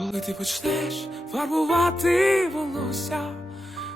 Коли ти почнеш фарбувати волосся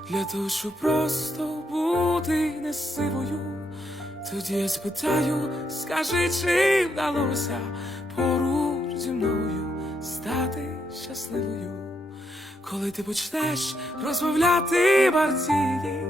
для того, щоб просто бути не сивою, тоді я спитаю, скажи, чи вдалося поруч зі мною стати щасливою. Коли ти почнеш розмовляти партії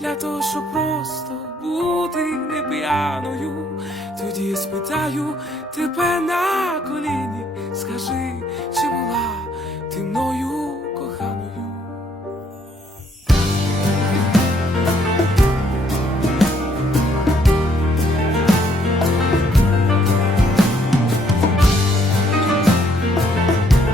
для того, щоб просто бути не п'яною, тоді я спитаю тебе на коліні, скажи,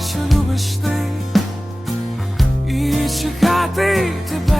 що любиш ти, і чекати тебе.